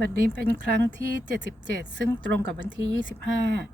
บัดนี้เป็นครั้งที่ 77 ซึ่งตรงกับวันที่ 25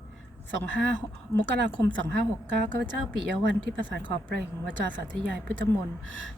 25 มกราคม 2569ข้าพเจ้าปิยวันที่ประสานขอเปล่งวาจาสัตยายพุทธมนต์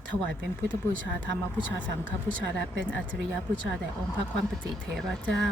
ถวายเป็นพุทธบูชาธรรมบูชาสังฆบูชาและเป็นอัจฉริยบูชาแด่องค์พระความปฏิเถระเจ้า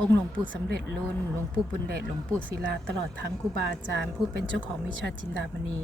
องค์หลวงปู่สำเร็จลุนหลวงปู่บุญเดชหลวงปู่ศิลาตลอดทั้งครูบาอาจารย์ผู้เป็นเจ้าของวิชาจินดามณี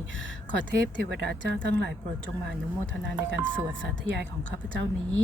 ขอเทพเทวดาเจ้าทั้งหลายโปรดจงมาอนุโมทนาในการสวดสาธยายของข้าพเจ้านี้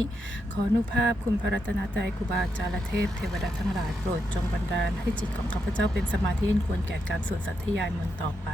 ขออนุภาพคุณพระรัตนตรัยครูบาอาจารย์และเทพเทวดาทั้งหลายโปรดจงบันดาลให้จิตของข้าพเจ้าเป็นสมาธิอันควรแก่การสวดสาธยายมนต์ต่อไป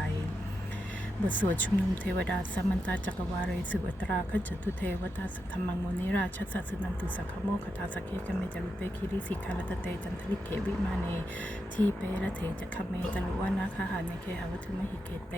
บทสวดชุมนุมเทวดาสมันตาจักรวาเรสุอัตราขจตุเทวตาสัทธมังโมนิราชสัสุนันตุสักขโมคตาสกเคกเมจารุเปคิริสิกาลตเตจันทริเขวิมาเน ทีเประเถจักขเมตลุวานาคาหาในเคหาวัตุมหิเกเต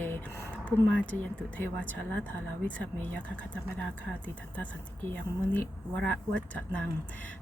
ภูมาจยันตุเทวชาลาธาราวิสเมยคคตมราคาติทันตาสันติกิยังมุนิวระวัจนัง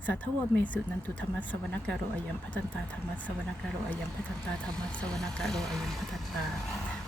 สัทธวเมสุนันตุธรรมสวนการโรอยัมพัตันตาธรรมสวนการโรอยัมพัตันตาธรรมสวนการโรอยัมพัตันตา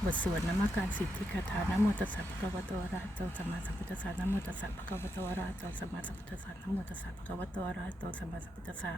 บทสวดนมัการสิทธิคาถานะโมตัสสะภะคะวะโตอะระหะโตสัมมาสัมพุทธัสสะนะโมตัสสะภะคะวะโตอะระหะโตสัมมาสัมพุทธัสสะนะโมตัสสะภะคะวะโตอะระหะโตสัมมาสัมพุทธัสสะ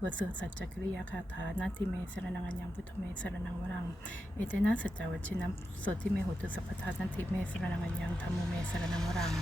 บทสวดสัจจกริยาคาถานาทิเมสรนังอัญญังพุทธเมสรนังวรัง เอเตนะสัจจวัชินัมโสติเมหุตุสัพพทานันติเมสรนังอัญญังธรรมเมสรนังวรัง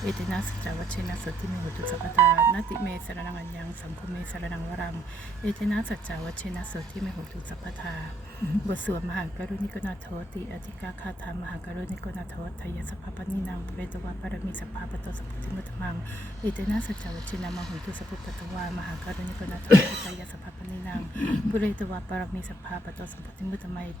เอเตนะสัจจวัชินะโสติเมหุตุสัพพทานาติเมสรนังอัญญังสังคมเมสรนังวรัง เอเตนะสัจจวัชินะโสติเมหุตุสัพพทา บทสวดมหากรุณิกนาโทติอธิกาคาถามหากรุณิกนาโททายสภาปนินังเปตวาปรมีสภาปโตสัพพิมุตมังอิเตนะสัจจวัชินามหุนตุสัพพปตวามหากรุณิกนาโททายสภาปนินังปุเรตวาปรมีสภาปโตสัพพิมุตมังอิเ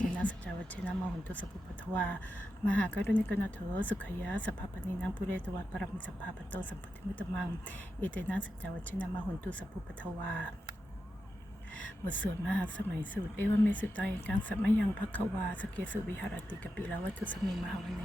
ตนะสัจจวัชินามหุนตุสัพพปตวามหากรุณิกนาโทสุขยะสภาปนินังปุเรตวาปรมีสภาปโตสัพพิมุตมังอิเตนะสัจจวัชินามหุนตุสัพพปตวา บทสวดมหาสมัยสูตร เอวเมสุตัยกังสัมมยังพักวาสเกสุวิหารติกปิลาวัตุสมิมหาวเน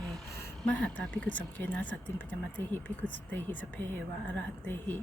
มหาตาพิกุสังเกนะสัตตินปัจมเตหิพิกุสเตหิสเพวะอรหันเตหิ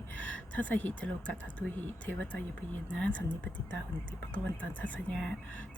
ทัสหิจโลกัตตุหิเทวตายปิเยนะสันนิปติตาหุนติภควันตันทัสญา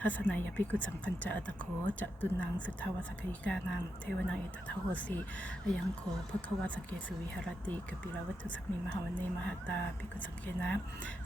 ทัสนายพิกุสังคัญจะอัตโคจะตุนังสุทธาวสกยิกานามเทวนาเอตทโหสีอยังโคภควาสเกสุวิหารติกปิลาวัตุสมิมหาวเนมหาตาพิกุสังเกนะ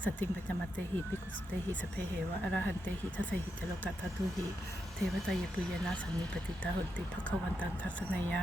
สัตตินปัจมเตหิพิกุสเตหิสเพเหวะอรหันเตหิทัสหิจโลกัตตุหิ เทวตายปุยนะสันนิปติตาหติภควันตันทัศนยะ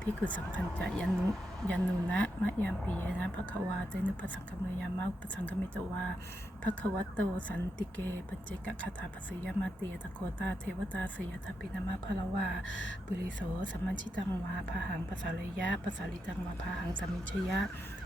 พิกุสังคัญจะยันุยันุนะมะยามปียนะภควาเตนุปสังกเมยามะอุปสังกมิตวาภควัตโตสันติเกปัจเจกคาถาปสยมาติยตะโคตาเทวตาสยทัพพินามะพลวาปุริโสสัมมัญชิตังวาพาหังปสาเลยะปสาลิตังวาพาหังสัมมิชยะ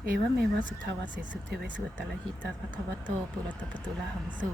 เอวเมวะสุทธาวาเสสุเทวสุตตะละหิตาภควโตปุรตปตุลาหังสุ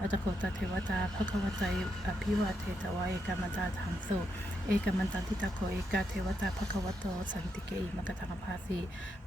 อัตโคตาเทวตาภควตายอภิวาเทตวาเอกามันตาทังสุเอกมันตันทิตาโคเอกาเทวตาภควโตสันติเกอิมกตังภาสี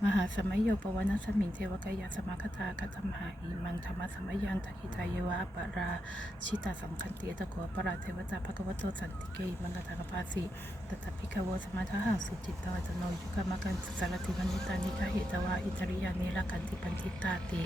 มหาสมัยโยปวนาสมิงเทวกายาสมาคตาคตมหาอิมังธรรมสมัยยังทักิตายวะปราชิตาสังคันติตะโกปราเทวตาภควโตสันติเกอิมังกตังภาสีตถาภิกขโวสมาทหังสุจิตตวจโนยุกามกันสารติวันิตานิกาเหตวาอิตริยานิลกันติปันทิตาติ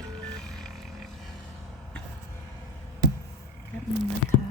แป๊บนึงนะคะ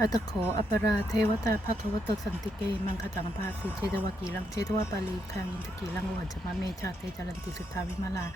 อัตโขอัปราเทวตาภควตสันติเก มังคตังภาสีเชตวกีลังเชตวปาลีคังยินตกีลังโอหันจมะเมชาเตจารันติสุทธาวิมาลา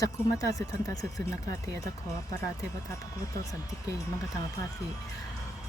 จักคุมตาสุทันตาสุสุนกาเตอัตโขอัปราเทวตาภควตสันติเก มังคตังภาสี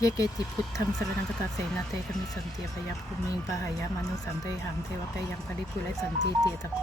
ยเกติพุทธังสรนังกตาเสนาเตกมิสันติปยัพภูมิงปะหายามนุสันเตหังเทวกายังปริปุไรสันติเตตะโข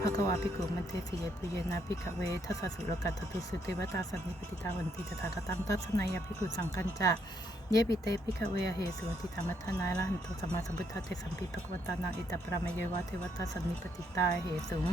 ภควาภิกขุมันเตสิเยปุเยนาภิกขเวทัสสุรกัตตุสุเทวตาสันนิปติตาวันติตถาคตังตัสนายภิกขุสังคัญจะ เยปิเตปิคะเวเหสุติธรรมทนายละหันโตสัมมาสัมพุทธเทสัมปิปะกวตานังอิตาปรามเยวะเทวตาสันนิปติตาเหสุง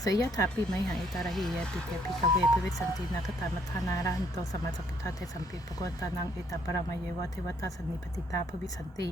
เสยยะถาปิไมหังอิตาระหิเยปิเตปิคะเวปิวิสันตินาคตามทนายละหันโตสัมมาสัมพุทธเทสัมปิปะกวตานังอิตาปรามเยวะเทวตาสันนิปติตาภวิสันติ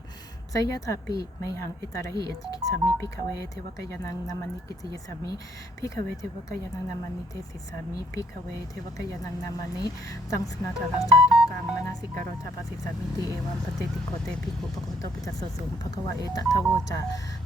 เสยยะถาปิไมหังอิตาระหิเยติกิสามิปิคะเวเทวกายานังนามานิกิติยสามิพิคะเวเทวกายานังนามานิเตสิสามิพิคะเวเทวกายานังนามานิจังสนาตาราสาตุกังมนาสิการทาปสิสามิติเอวัมปเตติโกเตภิกขุปะโกโตปิจัสสะสุงภควะเอตทะโวจา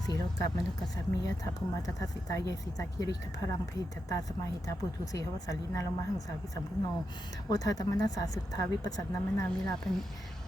สีโลกับมนุกัสสมิยะถาภุมาตทัสสิตาเยสิตาคิริกพรังพิจตาสมาหิตาปุถุสีหวสาลินาลมหังสาวิสัมพุโนโอทาตมนัสสาสุทธาวิปัสสนามนามิลาป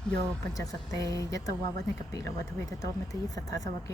โยปัญจสเตยตวาวันกปิระวัตเวทโตมัตยิสัทธาสวเก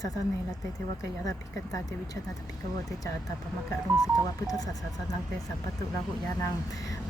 สัทเนละเตเทวกยาตพิกันตาเตวิชนาตพิกโวเตจาตาปมะกะรุงสิกวะพุทธสัสสนังเตสัมปตุราหุยานัง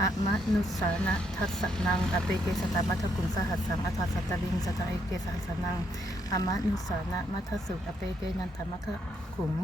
อะมะนุสานะทัสสนังอเปเกสตามัทกุงสหัสสังอัฏสัตตลิงสตาเอเกสหัสสนังอะมะนุสานะมัทสุอเปเกนันทมะกะขุม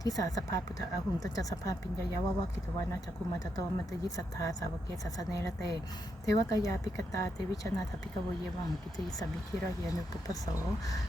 ทิสาสภาปุตตะอาหุงตัจจสภาปิญญายาวะวะกิตวานาจักุมาตโตมัตยิสัทธาสาวเกสัสเนละเตเทวกายาปิกตาเตวิชนาทพิกโวเยวังกิติสัมมิคิระเยนุปุปโส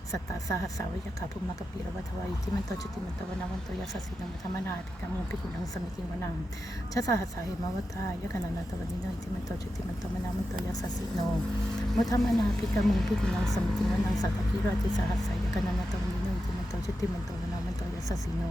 สัตตาสหัสสาวยขาภุมกปีระวัทวายิทิมันโตจุติมันตวนาวันโตยาสสสินังธรรมนาภิกามุภิกุลังสมิกิวนังชาสหัสสาเหมวัตายขณานาตวันนิโนยิทิมันโตจุติมันตมนาวันโตยาสสสิโนมุธรรมนาภิกามุภิกุลังสมิกิวนังสัตติราติสหัสสายขณานตวันนิโนยิทิมันโตจุติมันตวนาวันโตยาสสสิโน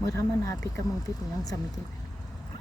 มุธรรมนาภิกามุภิกุลังสมิกิ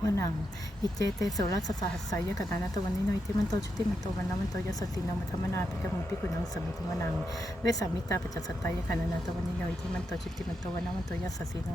วนังอิเจเตโสรัสสหัสสายกนานาตวันนี้โนยที่มันโตชุติมันโตวันนามันโตยสตินมัธรรมนาปิกมุปิกุนังสมิติวนังเวสามิตาปัจจสตายกนานาตวันนี้โนยที่มันโตชุติมันโตวันนามันโตยสติโน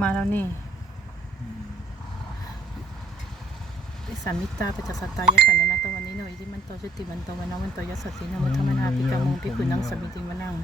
มาแล้วนี่ เวสามิตาปัจจสตายกนานาตวันนี้โนยที่มันโตชุติมันโตวันนามันโตยสตินมัธมนาปิกมุปิกุนังสมิติวนัง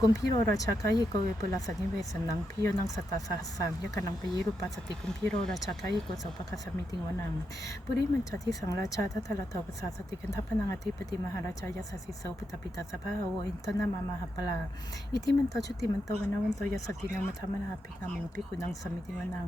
กุมพิโรราชาคายโกเวปุลาสันิเวสนังพิโยนังสตตาสหัสสังยกนังปยิรุปัสติกุมพิโรราชาคายโกโสปะคัสมิติงวนังปุริมันจาที่สังราชาทัตละโตปัสสาสติกันทัพพนังอธิปติมหาราชายสัสสิโสปตปิตาสภาโวอินทนามามหปลาอิทิมันโตชุติมันโตวันนวันโตยสตินมัธมนาภิกามุภิกุนังสมิติวนัง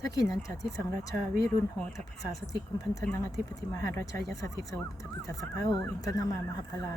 ทักขินันจาที่สังราชาวิรุณโหตปัสสติกุมพันธนังอธิปติมหาราชายสัสสิโสตปิตาสภาโวอินทนามามหาปลา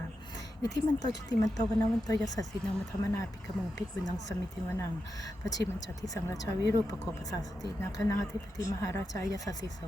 อิทิมันโตจุติมันโตวันนวันโตยัสสิโนมัทมนาปิกมุงปิกุนังสมิติวนังปัจฉิมันจัติสังราชาวิรูปโคปสาสตินาคณาธิปติมหาราชายัสสิโส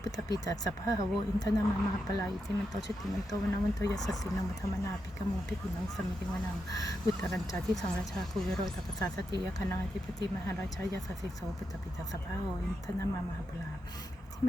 พุทธปิตัสสะพะโวอินทนามามหาปลาอิทิมันโตจุติมันโตวันนวันโตยัสสิโนมัทมนาปิกมุงปิกุนังสมิติวนังอุตตรัญจัติสังราชาคุวิโรตปสาสติยคณาธิปติมหาราชายัสสิโสพุทธปิตัสสะพะโวอินทนามามหาปลา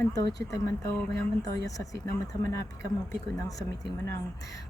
มันโตจุตัยมันโตวันมันโตยัสสสินมัธรรมนาปิกามุปิกุนังสมิติมนัง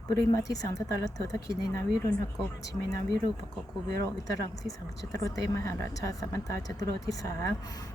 ปุริมาที่สังทตาลโถทักขิเนนาวิรุณหกปชิเมนาวิรูปกกุเวโรอิตรังที่สังจตโรเตมหาราชาสัมมันตาจตโรทิสา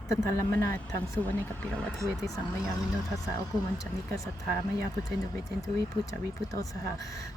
ตันทัลลมนาทังสุวรรณกปิรวัตเวติสังมยาวิโนทัสสาอกุมันจันิกสัทธามยาพุเจนุเวเจนทุวิพุจาวิพุโตสห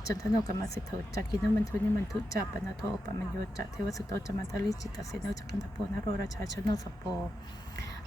จันทโนกรรมสิทโธจักินุมันทุนิมันทุจัปปนโทอปมัญโยจัเทวสุโตจมันทลิจิตเสโนจักันตโพนโรราชาชโนสปโป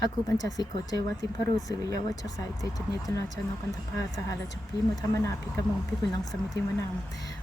อากูปัญจสิโขเจวะติมพรูสุริยวัชสายเตจเนตนาชนกันทภาสหราชพีมุธมนาภิกมงพิกุนังสมิติวนัง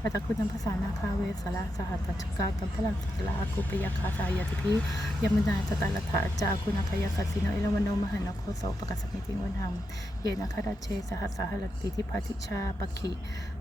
อัตคุณัมภาษานาคาเวสละสหัตถกาตัมพลังสลาอากูปยาคาสายาติพียมุนาจตาลถาจากุณคยาสัสสิโนเอลวโนมหันโคโสปกัสสมิติวนังเยนะคาราเชสหัสสหรติทิพาทิชาปคิ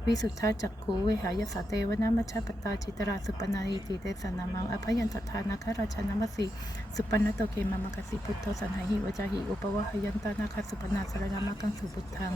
วิสุทธาจักกูเวหายสาเตวนามัชฌปตาจิตราสุปนาอิติเตสนามังอภยันตทานาคาราชนามสีสุปนโตเกมามกสิพุทโธสันหหิวจาหิอุปวะหยันตานาคาสุปนาสรณามากังสุพุทัง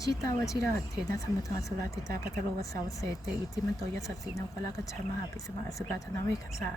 ชิตาวชิราหัตเถนะสมุทังสุราติตาปัตโรวสาวเสเตอิติมันโตยัสสสิโนกลากัจฉามหาปิสมาอสุราธนาเวคสา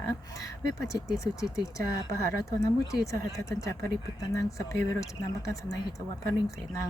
เวปจิตติสุจิติจาปหารโทนมุจีสหัตตัญจาปริปุตตนังสเพเวโรจนามากังสนัยหิตวะพริงเสนัง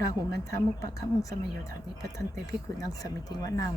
ราหูมันทามุปะขมุงสมโยธานิปัทันเตพิกุนังสมิติวะนัง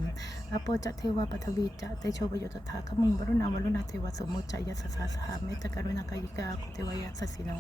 อโปจะเทวะปัทวีจะเตโชปโยตถาขมุงวรุณาวรุณาเทวสมุจจะยัสสะสหเมตตกรุณากายิกาคุเทวยัสสสิโน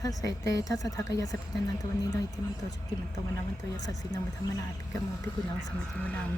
ทัสเสตทัสสะทากยาสปินันนันตวันนี้โนอิติมันโตจุติมันโตมนาวันโตยัสสสิโนมัธรรมนาภิกโมพิกุนังสมิติวนัง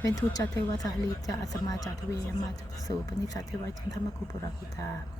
เวนทูจะเทวะสาลีจะอัสมาจัตเวยมาจัตสูปนิสัตเทวะจันทมกุปุราคิตา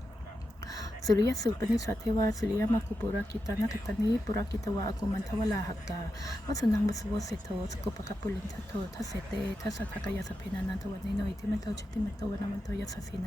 สุริยสุปนิสัตเทวาสุริยมาคุปุรากิตานักตานิปุรากิตวะอากุมันทวลาหักกาวัสนังวสวเสโทสกุปกปุลินทัตโททัสเสเตทัสสะทากาสเพนันนันทวันนิโนอิทิมันโตชุติมันโตวันมันโตยัสสิโน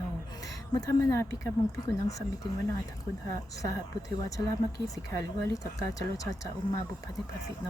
มุทัมนาปิกามุงพิกุนังสมิติวนาทักุณทะสหปุเทวาชลามกีสิกขาลิวาลิตกาจโลชาจาอุมาบุพนิปัสสิโน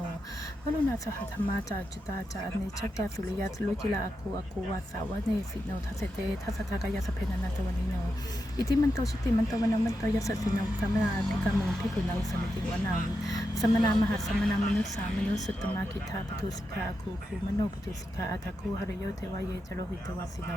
วลุนาสหธรรมาจาจุตาจาเนชกาสุริยะลุจิลาอากูอากูวาสาวะเนสิโนทัสเสเตทัสสะทากาสเพนันนันทวันนิโนอิติมันโตชิติมันโตวันมันตยสสสินงสัมนาพิกามุงพิกุนังสมิติวนังสมนามหาสมนามนุษสามนุษสุตมากิทาปทุสิกาคูคูมโนปทุสิกาอัตคูหริโยเทวายเยจโรหิตวาสิโน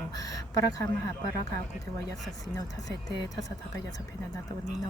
ปรคามหาปรคาคุเทวายัสสสิโนทัสเตทัสสะทากายสเพนันตวนิโน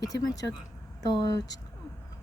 อิทิมันจโต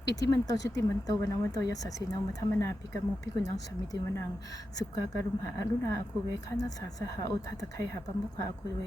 อิทิมันโตชติมันโตวันวันโตยัสสิโนมัทมนาปิกามุพิกุนังสมิติวนังสุกาการุมหาอรุณาอคุเวขานาสาสหาโอทัตไคหาปมุขาอคุเว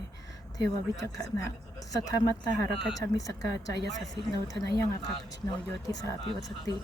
เทววิจักขณะสัทธามัตตาหารกชามิสกาจายสสสิโนธนยังอากาปชิโนโยติสาภิวสติ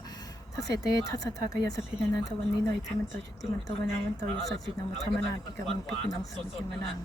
ทัสเสเตทัสสะทากายสพเพนันทวันนี้หน่อยที่มันโตจุติมันโตวนาวันโตยสัสสินมุธรรมนาปิกามุปิกุนังสัมจิมนัง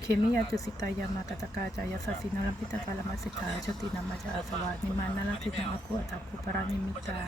เคมิยาตุสิตายามากตกาจายสัสินารัมพิตกาลมัสสิทาชตินามาจาสวะนิมานาลทินังอกุอัตาคุปรานิมิตา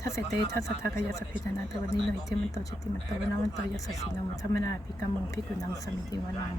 ทัสเสเตทัสสะทากายสพเพนันทวันนี้หน่อยที่มันโตจุติมันโตวนาวันโตยสัสสินมุธรรมนาปิกามุปิกุนังสัมจิมนัง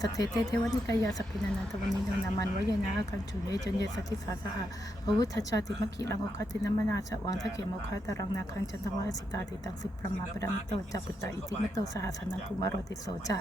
สเทเตเทวนิกายาสพเพนันทวันนี้นามันวยนะอาคันจุเนจนเยสติสาสหะพวุฒชาติมกิลังโอคตินมนาจวังทะเกมโอคาตรังนาคังจันทวาสิตาติตังสุประมาปดัมโตจัปุตตาอิติมโตสหัสนังกุมารติโสจะ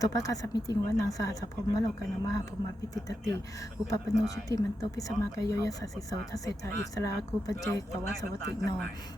ตัวปะกาสมิติงวานางสหัสพรหมโลกานามหาพมาปิติตติ อุปปโนชุติมันโตปิสมากายโยยัสสิโสทัสเสธาอิสราคูปัญเจกวาสวัติโน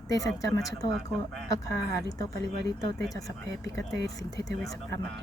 เตสัจจามัชโตอโคอคาหาริโตปริวาริโตเตจัสเพปิกเตสินเทเทเวสพรามเก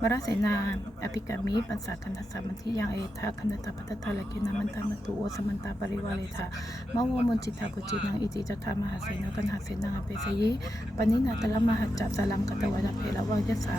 มราเสนาอภิกามิปัสสาคันทัสสามันทิยังเอทาคันตาปัตตาลเกนามันตามันตุโอสมันตาปริวาเลทามะวมนจิตากุจินังอิติจทามหาเสนากันหาเสนาเปสยิปนินาตละมหัจจสลังกตวะเพลวายสา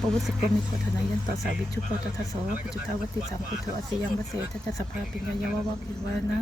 ปวุสิโกมิโกธนายันต่อสาวิชุโกตทัสโสปิจุทาวติสัมพุทโธอสิยังวเสทัจสภาปิญญาวะวะกิวานะ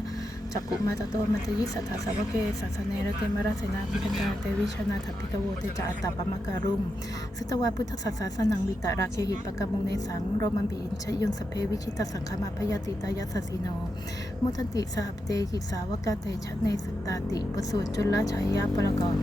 จักกุมาตโตมัตยิสัทธาสาวเกสัสเนระเตมราเสนาพิทันดาเตวิชนาถพิกโวเตจาอัตตปมะการุมสุตวาพุทธศาสสนังวิตาราเคหิปกมุงในสังโรมันบีอินชยงสเพวิชิตสังคมาพยาติตายาสสิโนมุทันติสาเตหิสาวกาเตชะในสุตตาติปสูตรจุลชายาปรกร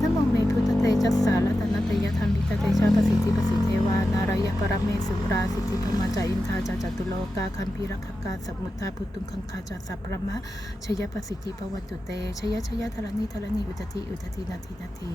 นโมเมพุทธเตจัสสารัตนเตยธรรมิตเตชาประสิทธิประสิทธิเทววานารายปรเมสุราสิทธิพมาจาอินทาจาจตุโลกาคัมพีรคกกาสมุทธาพุตุงคังคาจาสัพพรมะชยประสิทธิปวัตตุเตชยชยธรณีธรณีอุตติอุตตินาทีนาที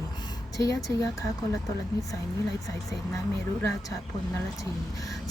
ชยชยคาคนละตรนิสัยนิไลสายเสนาเมรุราชาพลนรชี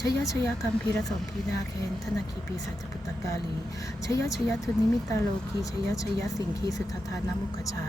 ชยชยกัมพีรสมพีนาเคนธนคีปีสัจปุตตกาลีชยชยทุนิมิตาโลกีชยชยสิงคีสุทธานามุขชา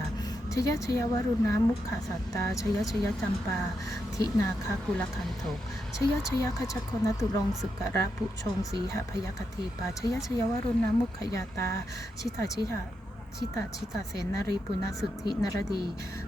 ชยชยวรุณามุขสัตตาชยชยจำปาทินาคากุลคันโทชยชยขจโคนตุรงสุกระปุชงสีหพยคตีปาชยชยวรุณมุขยาตา ชิตาชิตาชิตาชิตาเสนารีปุณสุทธินรดี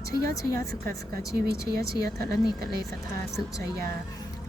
ชยชยสุขสุขชีวิชยชยธรณีกะเลสทาสุชยา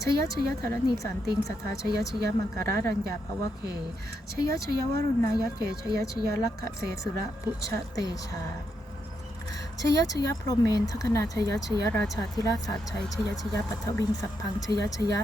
ชยชยธรณีสันติงสทาชยชยมังการารัญญาภวะเค ชยชยวรุณายเกชยชยลักขเสสุระปุชเตชา ชยชยพรหมเมนทคนาชยชยราชาธิราชสาชัยชยชยปัทวิงสัพพังชยชย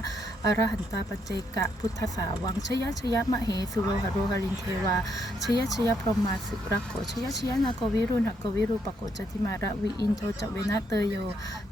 อรหันตาปเจกะพุทธสาวังชยชยมะเหสุโรหโรหรินเทวาชยชยพรหมาสุรักโขชยชยนาโกวิรุณหกวิรูปโกจติมาระวิอินโทจเวนะเตโย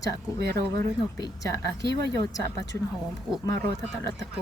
จะกุเวโรวรุโนปิจะอคิวโยจะปัจุนโหมอุมาโรทตรัตโก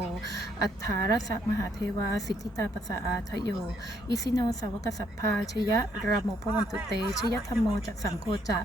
อัฏฐารสมหาเทวาสิทธิตาปสาอาทโย อิสิโนสาวกสัพพาชยะรามโมพวันตุเตชยธรรมโมจะสังโฆจะ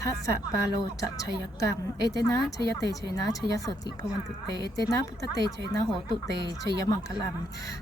ทัสสะปาโลจะชยกรรมเอเตนะชยเตชยนะชยสติพวันตุเต เอเตนะพุทธเตชยนะโหตุเตชยมังคลัง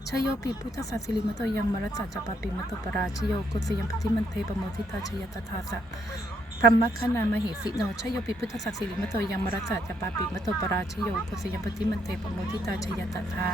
ชโยปิพุทธสัสสิลิมโตยังมรัสสะจปาปิมโตปราชโยกุสยมปฏิมันเทปโมทิตาชยตถาสะ พระมัคคณามหิสิโนชโยปิพุทธสัสสิลิมโตยังมรัสสะจปาปิมโตปราชโยกุสยมปฏิมันเทปโมทิตาชยตถา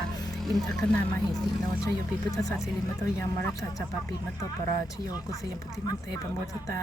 อินทคณามหิสิโนชโยปิพุทธสัสสิลิมโตยังมรัสสะจปาปิมโตปราชโยกุสยมปฏิมันเทปโมทิตา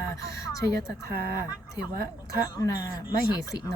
ชยตถาเทวคนามหิสิโน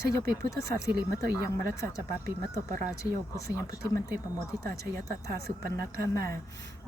ชโยปิพุทธศาสิริมโตยังมรัสสะจปาปิมโตปราชโยกุสยมพุทธิมันเตปโมทิตาชยตถาสุปันนคามา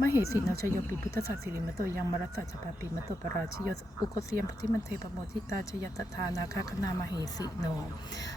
มเหสิโนชโยปิพุทธศาสิริมโตยังมรัสสะจปาปิมโตปราชโยอุกสยมพุทธิมันเตปโมทิตาชยตถานาคาคณามเหสิโน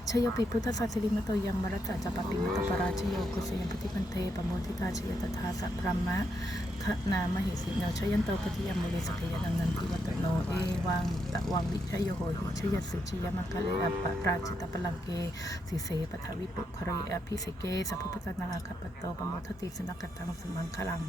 ชโยปิพุทธศาสริมโตยังมรัสสะจปปิมตปราชโยกุสยมพุทธิมันเตปโมทิตาชยตถาสัพพรมะคณามเหสิโนชยันโตกติยมโมเลสกยนังนันทิวัตโนเอวังตะวังวิชยโหหิชยสุจิยมังคะเลอปะราชิตปลังเกสิเสปทวิปุคเรอภิสิเกสัพพพุทธนาคาปโตปโมทติสนักตังสุมังคลัง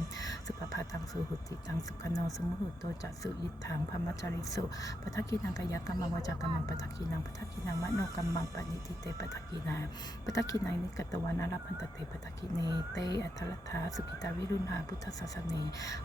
สุปภาตังสุหุติตังสุขโนสมุหุโตจะสุยิทังพมจริสุปทักินังกายกรรมังวจากรรมังปทักกินังปทักกินังมโนกรรมังปณิทิเตปทักกินาปทักกินังนิกตวานาลพันตเตปทักกิเนเตอัทลัทธาสุกิตาวิรุณหาพุทธศาสเน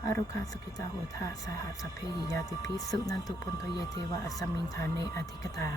อารุคาสุกิตาโหทาสหัสเพหิยาติพิสุนันตุพนโตเยเทวะอัสมินทานเนอธิกตา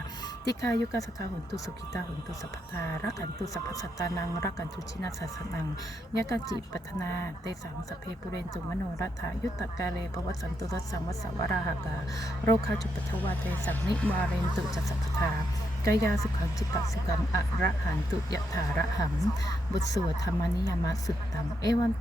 ติคายุกสทาหุนตุสุขิตาหุนตุสัพพทารักขันตุสัพพสัตตานังรักขันตุชินาสัสนังยะกจิปัฒนาเตสังสเพปุเรนตุมโนรัฐายุตตกาเลปวัสสันตุรัสสังวัสวราหากาโรคาจุปทวาเตสังนิวาเรนตุจัสสัพทากายาสุขังจิตตสุขังอะระหันตุยะถาระหัมบุตรสวดธรรมนิยามสุดตังเอวัน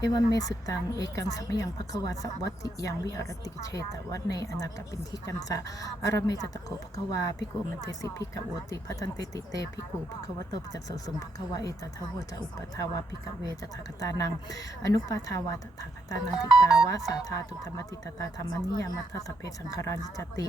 เอวัมเมสุตัง เอกังสัมยังภควาสวัตติยังวิหารติเชตวัดในอนาคปินทิกันสะอารเมจตะโกภควาพิกุมันเตสิพิกะโวติพัตันเตติเตพิกุภควโตปัจจโสสงภควาเอตทาวจะอุปทาวาพิกะเวจตถาคตานัง อนุปาทาวาตถาคตานังติตาวาสาธาตุธรรมติตตาธรรมนิยามัตถสเพสังขารานิจติ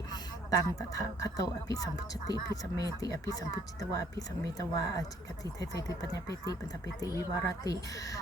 ตังตถาคโตอภิสัมพุชติอภิสมเมติอภิสัมพุจิตวาอภิสัมเมตวาอจิกติเทเสติปัญญาเปติปัญญาเปติวิวารติ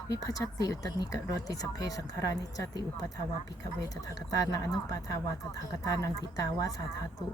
วิพัชติอุตนิกโรติสเพสังขารานิจติอุปทาวาปิกเวตถาคตานังอนุปาทาวาตถาคตานังทิตาวาสาธาตุ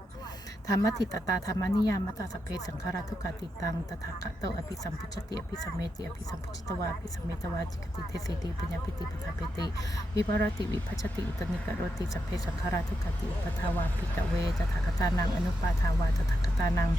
ธรรมติตตาธรรมนิยามตตาสเพสังขาราทุกติตังตถาคโตอภิสัมพุชติอภิสัมเมติอภิสัมพุจิตวาอภิสัมเมตวาจิกติเทเสติปัญญาเปติปัญญาเปติวิวรติวิพัชติอุตนิกโรติสเพสังขาราทุกติอุปทาวาปิกเวตถาคตานังอนุปาทาวาตถาคตานัง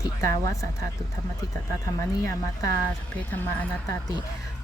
ทิตาวาสาธาตุธรรมติตตาธรรมนิยามตาสเพธรรมาอนัตตา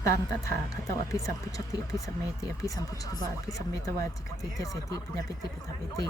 ตังตถาคตอภิสัมพุชติอภิสัมเมติอภิสัมพุชิวาอภิสัมเมตวาจิกติเทเสติปัญญาเปติปัฏฐาเปติ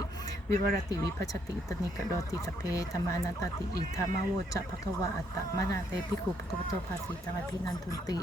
วิวรติวิพัชติอุตนิกโดติสเพธรรมานันตติอิธรรมโวจะภควาอัตตมนาเตปิกุภควโตภาสีตังอภินันทุนติ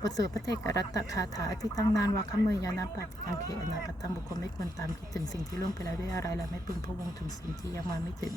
บทสวดพระเทกรัตตคาถาอธิตั้งนานวาคเมยานาปฏิกังเขอนาคตังบุคคลไม่ควรตามคิดถึงสิ่งที่ล่วงไปแล้วด้วยอะไรและไม่พึงพะวงถึงสิ่งที่ยังมาไม่ถึง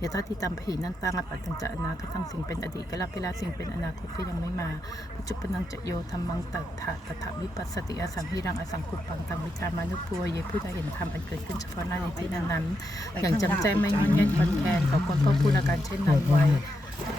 อยะทาติตามผีนั่นตังอปัตตังจะอนาคตังสิ่งเป็นอดีตกะลาเปลาสิ่งเป็นอนาคตก็ยังไม่มาปัจจุบันังจะโยธรรมังตัถาตถาวิปัสสติอสังหิรังอสังคุปังตังวิชามานุปัวเยผู้ใดเห็นธรรมอันเกิดขึ้นเฉพาะหน้าในที่นั้นๆอย่างจำใจไม่งอนยันคอนแคนขอคนก็พูดอาการเช่นนั้นไว้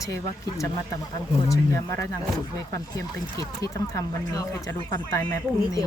เชวากิจจะมาตัมปังโคชัญญามรณังสุเวความเพียรเป็นกิจที่ต้องทำวันนี้ใครจะรู้ความตายแม้พรุ่งนี้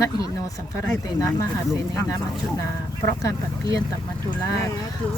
นะอิโนสัมภารันเตนะมหาเสนนะมัจจุนา เพราะการปัดเพี้ยนตับมัจจุราช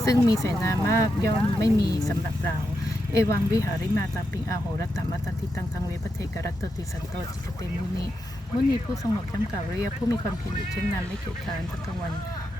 ซึ่งมีเสนามากย่อมไม่มีสำหรับเรา เอวังวิหาริมาตาปิงอาโหรตตมัตติตัง ทังเวปเทกรัตตติสันโตจิกเตมุนิมุนีผู้สงบย่ำกล่าวเรียกผู้มีความเพียรอยู่เช่นนั้นไม่เกียจคร้านทุกลางวัน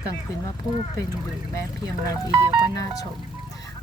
กลางคืนว่าผู้เป็นอยู่แม้เพียงรายเดียวก็น่าชม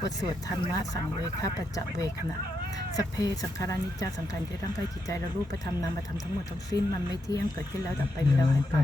บทสวดธรรมะสังเวคปัจจเวขณะ สเพสังขารานิจจาสังขารที่ร่างกายจิตใจและรูปธรรมนามธรรมทั้งหมดทั้งสิ้นมันไม่เที่ยงเกิดขึ้นแล้วดับไปมีแล้วหายไป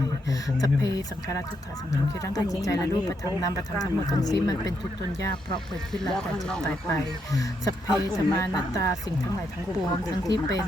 สเพสังขาราทุกขาสังขารที่ร่างกายจิตใจและรูปธรรมนามธรรมทั้งหมดทั้งสิ้นมันเป็นทุกข์ทนยากเพราะเกิดขึ้นแล้วแต่จิตตายไปสเพสมานัตตาสิ่งทั้งหลายทั้งปวงทั้งที่เป็น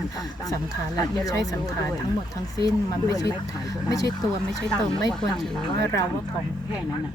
สังขารและไม่ใช่สังขารทั้งหมดทั้งสิ้นมันไม่ใช่ไม่ใช่ตัวไม่ใช่ตนไม่ควรถือว่าเราว่าของแค่นั้นน่ะ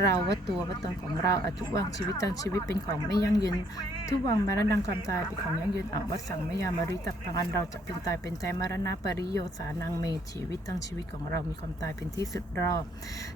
เราว่าตัวว่าตนของเราอทุกวังชีวิตตั้งชีวิตเป็นของไม่ยั่งยืน ทุกวังมรณะความตายเป็นของยั่งยืนอวัสังมยามาริตับพังอันเราจะเป็นตายเป็นใจมรณะปริโยสานังเมชีวิตตั้งชีวิตของเรามีความตายเป็นที่สุดรอบ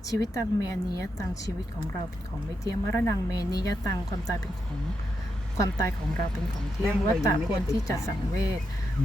ชีวิตตังเมอนียตังชีวิตของเราเป็นของไม่เที่ยงมรณะเมนียตังความตายเป็นของ ความตายของเราเป็นของเที่ยงวัตตะควรที่จะสังเวช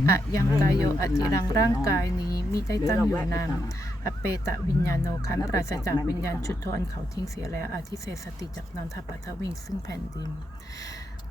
อะยังกายโยอจิรังร่างกายนี้มิได้ตั้งอยู่นานอเปตะวิญญาโนคันปราศจากวิญญาณชุดโทอันเขาทิ้งเสียแล้วอาทิเศษสติจากนอนทับปัทวิงซึ่งแผ่นดิน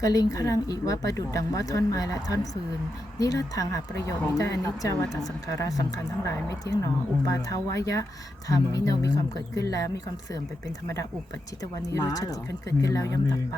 กลิงขรังอีกว่าประดุดดังว่าท่อนไม้และท่อนฟืน นิรัตทางหาประโยชน์มิได้อนิจจาวัตสังขาราสังขารทั้งหลายไม่เที่ยงหนอ อุปาทาวายะธรรมมิโนมีความเกิดขึ้นแล้วมีความเสื่อมไปเป็นธรรมดาอุปจิตวันนิรุชติขันเกิดขึ้นแล้วย่อมดับไป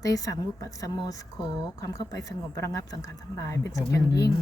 เตสังมุปัสสโมสโขความเข้าไปสงบระงับสังขารทั้งหลายเป็นสุขอย่างยิ่ง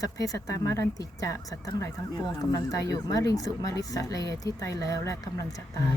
สัพเพสัตตามารันติจะสัตว์ทั้งหลายทั้งปวงกำลังตายอยู่มาริงสุมาริสะเลที่ตายแล้วและกำลังจะตาย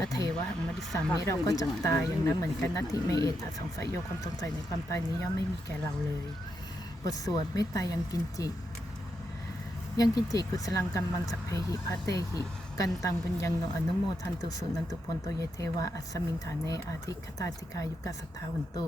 ตเทวะหังมาริสามิเราก็จะตายอย่างนั้นเหมือนกันนัตติเมเอตสงสัยโยความสงสัยในความตายนี้ย่อมไม่มีแก่เราเลย บทสวดไม่ตายยังกินจิ ยังกินจิกุสลังกัมมังสัพเพหิพระเตหิ กันตังบุญยังโนอนุโมทันตุสุนันตุพลโตเยเทวะอัสมินฐานเนอาทิคตาติกายุกาสัทธาหุนตุ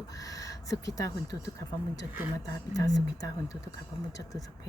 สุขิตาหุนตุทุกขปมุญจตุมาตาปิตาสุขิตาหุนตุทุกขปมุญจตุสเพ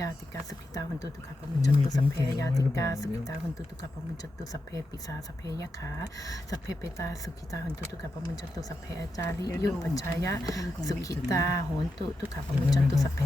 ยาติกาสุขิตาหุนตุทุกขปมุญจตุสเพยาติกาสุขิตาหุนตุทุกขปมุญจตุสเพปิสาสเพยะขาสเพเปตาสุขิตาหุนตุทุกขปมุญจตุสเพอาจาริยุปัญชายะสุขิตาโหนตุทุกขปมุญจตุสเพ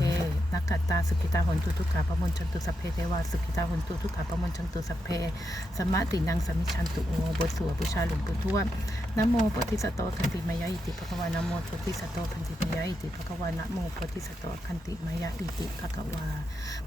นักกตาสุขิตาโหนตุทุกขปมุญจตุสพเพเทวาสุขิตาโหนตุทุกขปมุญจตุสเพสมะตินังสมิชันตุโอบทสวดบูชาหลวงปู่ทวดนะโมโพธิสัตว์โตคันติมายะอิติภควานะโมโพธิสัตว์โตคันติมายะอิติภควานะโมโพธิสัตว์โตคันติมายะอิติภควา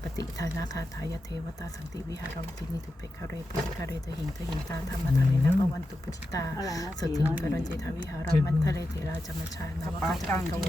ปฏิทานาคาทายเทวตาสันติวิหารวิตินิทุเปกะเรปุริกะเรตหิงตหิงตาธรรมทาเนนะภวันตุปุจิตาอะไรนะสุติงกรันเจทาวิหารามันทะเลเถราจมชานวกาจักรโว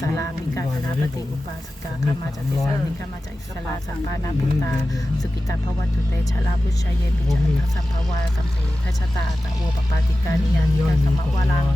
สารามิกาคณาปฏิอุปาสกาขามาจากเทสานิกามาจากอิสลาสัปปานาปิตาสุกิตาภวันตุเตชะลาพุชยเยปิจาทัสสัมภวาสัมเพทัชตาตะโวปปาติกานิยานิกากรรมวารัง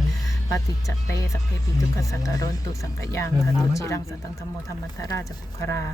ปฏิจจเตสัพเพปิทุกขสังกรนตุสังกยังคตุจิรังสตังธรรมโมธรรมัทราชปุครา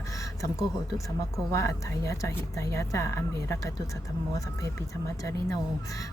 สังโฆโหตุสัมมโควะอัฏฐายะจาหิตายะจาอัมเบรกตุสัทธมโมสัพเพปิธรรมจริโน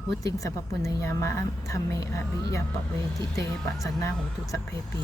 วุติงสัพปุญญามะธรรมเมอริยปเวทิเตปะสันนาโหตุสัพเพปิ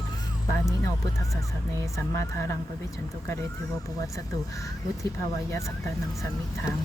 ปานิโนพุทธสัสเนสัมมาทารังปวิชันตุกะเรเทวปวัสสตุวุธิภาวายะสัตตานังสามิทัง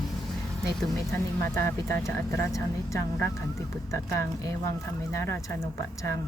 ในตุเมธานิมาตาปิตาจะอัตราชานิจัง รักขันติปุตตะกัง เอวังธรรมเมนาราชานุปะชัง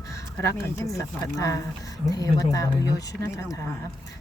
รักขันติสัพพทาเทวตาอุโยชุนคาถา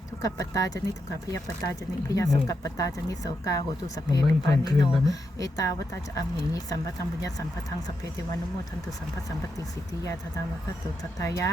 ทุกขปตาจนิทุกขพยปตาจนิพยาสุขปตาจนิโสกาโหตุสพเพมันปิไม่ปาผ่านนิคืโนนได้ไหมเอตาวตาจะอัมเหนิสัมปทังบุญญาสัมปทังสพเพเทวานุโมทันตุสัมปสัมปติสิทธิยาทานังวัตตุสัทธายะ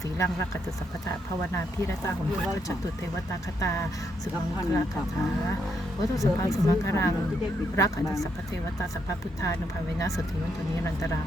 สีลังรักขตุสัพพทาภาวนาพิรตาของพระจตุเทวตาคตาสุมังคลาคาถาวัตถุสัพพังสุมังคลังรักขันนุสัพพเทวตาสัพพพุทธานุภาเวนะสุทิวันตุนิรันตรัง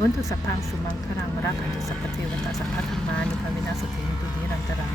วันตุสัพพังสุมังคลังรักขันตุสัพพเทวตาสัพพธรรมานุภาเวนะสุทิวันตุนิรันตรัง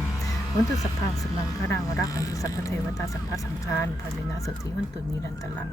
วันตุสัพพังสุมังคลังรักขันติสัพพเทวตาสัพพสังฆานุภาเวนะสุทธิวันตุนิรันตรัง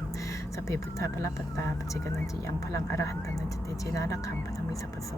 สเพพุทธาพละปตาปจเจกนันจิยังพลังอรหันตันันจเตเจนะรักขังปฐมิสัพโส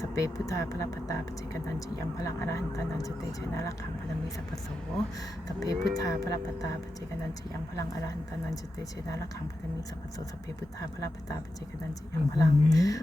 สเพพุทธาพละปตาปจเจกนันจิยังพลังอรหันตันันจเตเจนะรักขังปฐมิสัพโสสเพพุทธาพละปตาปจเจกนันจิยังพลังอรหันตันันจเตเจนะรักขังปฐมิสัพโสสเพพุทธาพละปตาปจเจกนันจิยังพลัง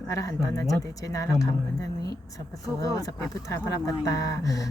อรหันตานันจเตเจนะรักขังพันธมิสัพโสสเพพุทธาพระปตา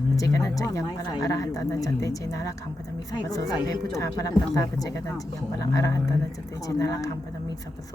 ปเจกนันจะยังพลังอรหันตานันจเตเจนะรักขังพันธมิสัพพโสสพเพพุทธาพระปัตตาปเจกนันจะยังพลังอรหันตานันจเตเจนะรักขังพันธมิสัพพโส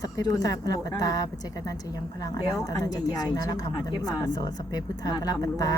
สพเพพุทธาพระปัตตาปเจกนันจะยังพลังอรหันตานันจเตเจนะรักขังพันธมิสัพพโสสพเพพุทธาพระปัตตา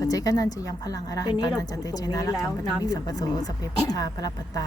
ปเจกนันจะยังพลังอรหันตานันจเตเจนะรักขังพันธมิสัพพโสสพเพพุทธาพระปัตตา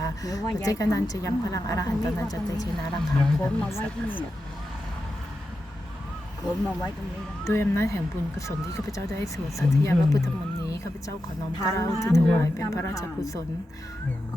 ปเจกนันจะยังพลังอรหันตานันจเตเจนะรักขังขพันนธมามิไว้สัพพที่โสนี่ ขนมาไว้ตรงนี้นะด้วยอำนาจแห่งบุญกุศลที่ข้าพเจ้าได้สวดสัตยาพระพุทธมนต์นี้ข้าพเจ้าขอน้อมเกล้าที่ถวายเป็นพระราชกุศล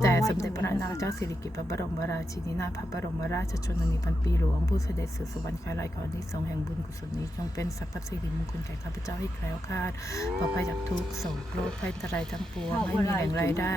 แต่สมเด็จพระนางเจ้าสิริกิติ์พระบรมราชินีนาถพระบรมราชชนนีพันปีหลวงผู้เสด็จสู่สวรรคาลัยขอที่ทรงส์แห่งบุญกุศลนี้จงเป็นสัพพสิริมงคลแก่ข้าพเจ้าให้แคล้วคลาดปลอดภัยจากทุกข์โศกโรคภัยอันตรายทั้งปวงไม่มีแหล่งรายได้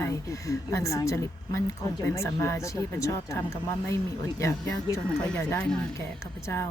อันสุจริตมั่นคงเป็นสมมาอาชีพเป็นชอบธรรมคำว่าไม่มีอดอยากยากจนก็อย่าได้มีแก่ข้าพเจ้า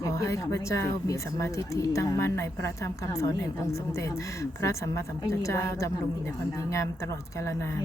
ขอให้ข้าพเจ้ามีสัมมาทิฏฐิตั้งมั่นในพระธรรมคำสอนแห่งองค์สมเด็จ พระสัมมาสัมพุทธเจ้าดำรงอยู่ในความดีงามตลอดกาลนาน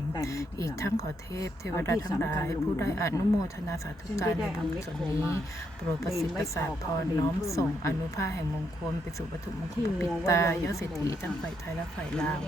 อีกทั้งขอเทพเทวดาทั้งหลายผู้ได้อนุโมทนาสาธุการในบุญกุศลนี้โปรดประสิทธิ์ประสาทพรน้อมส่งอนุภาพแห่งมงคลไปสู่วัตถุมงคลปิตายอดเศรษฐีทั้งฝ่ายไทยและฝ่ายลาว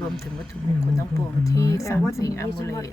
รวมถึงวัตถุมงคลทั้งปวงที่สามสิ่งอมูเลต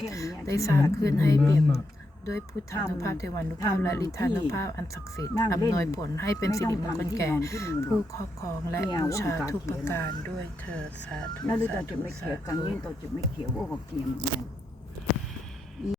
ได้สร้างขึ้นให้เปรียบ ด้วยพุทธานุภาพเทวานุภาพและฤทธานุภาพอันศักดิ์สิทธิ์อำนวยผลให้เป็นสิริมงคลแก่ ผู้ครอบครองและบูชาทุกประการด้วยเธอสาธุแล้วดูตอสานจุธุดไม่สาเขียวกลางธุ